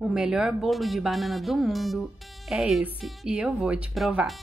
O melhor bolo de banana do mundo é esse e eu vou te provar.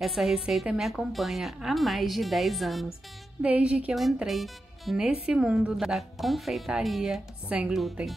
Essa receita me acompanha há mais de 10 anos, desde que eu entrei nesse mundo da confeitaria sem glúten.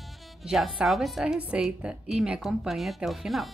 Já salva essa receita e me acompanha até o final.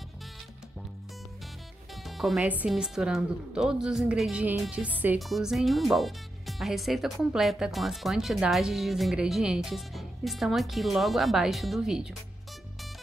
Comece misturando todos os ingredientes secos em um bowl. A receita completa com as quantidades dos ingredientes estão aqui logo abaixo do vídeo.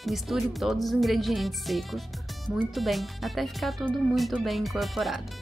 Misture todos os ingredientes secos muito bem até ficar tudo muito bem incorporado.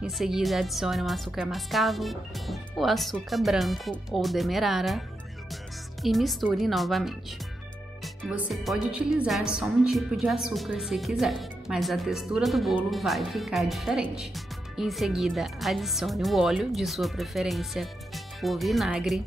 Em seguida, adicione o açúcar mascavo, o açúcar branco ou demerara e misture novamente. Você pode utilizar só um tipo de açúcar se quiser, mas a textura do bolo vai ficar diferente. Em seguida, adicione o óleo de sua preferência, o vinagre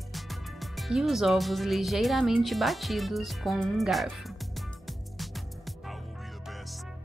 e os ovos ligeiramente batidos com um garfo.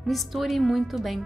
Misture muito bem,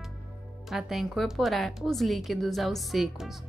até incorporar os líquidos aos secos.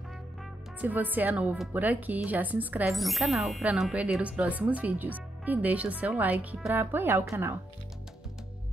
Se você é novo por aqui, já se inscreve no canal para não perder os próximos vídeos e deixe o seu like para apoiar o canal.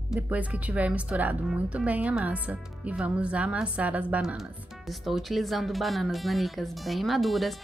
Depois que tiver misturado muito bem a massa, e vamos amassar as bananas. Estou utilizando bananas nanicas bem maduras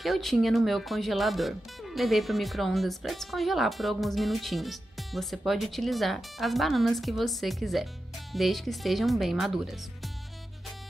que eu tinha no meu congelador. Levei para o micro-ondas para descongelar por alguns minutinhos. Você pode utilizar as bananas que você quiser desde que estejam bem maduras.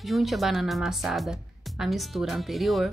Junte a banana amassada à mistura anterior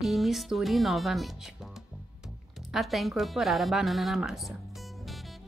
e misture novamente, até incorporar a banana na massa.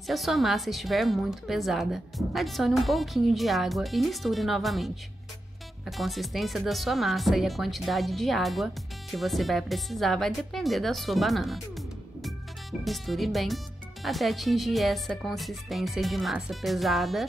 Se a sua massa estiver muito pesada, adicione um pouquinho de água e misture novamente. A consistência da sua massa e a quantidade de água que você vai precisar vai depender da sua banana. Misture bem até atingir essa consistência de massa pesada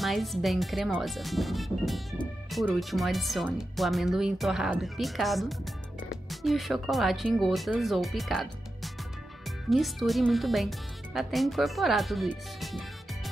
mas bem cremosa. Por último, adicione o amendoim torrado picado e o chocolate em gotas ou picado. Misture muito bem até incorporar tudo isso.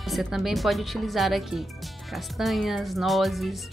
Você também pode utilizar aqui castanhas, nozes,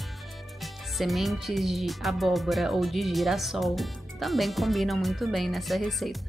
sementes de abóbora ou de girassol, também combinam muito bem nessa receita.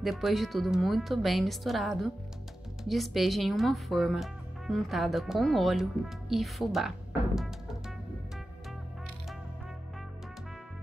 Depois de tudo muito bem misturado, despeje em uma forma untada com óleo e fubá.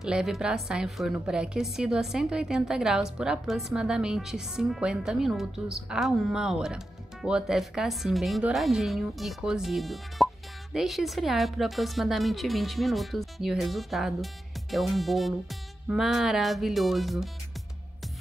Leve para assar em forno pré-aquecido a 180 graus por aproximadamente 50 minutos a 1 hora, ou até ficar assim bem douradinho e cozido. Deixe esfriar por aproximadamente 20 minutos e o resultado é um bolo maravilhoso,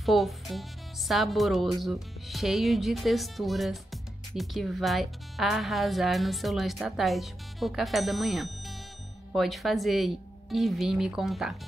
fofo, saboroso, cheio de texturas e que vai arrasar no seu lanche da tarde ou café da manhã. Pode fazer e vir me contar.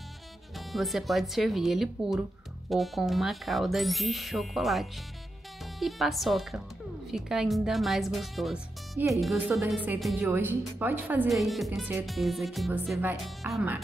Você pode servir ele puro ou com uma calda de chocolate e paçoca. Fica ainda mais gostoso. E aí, gostou da receita de hoje? Pode fazer aí que eu tenho certeza que você vai amar.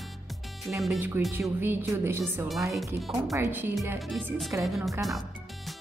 Lembra de curtir o vídeo, deixa o seu like, compartilha e se inscreve no canal.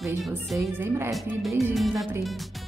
Vejo vocês em breve. Beijinhos da.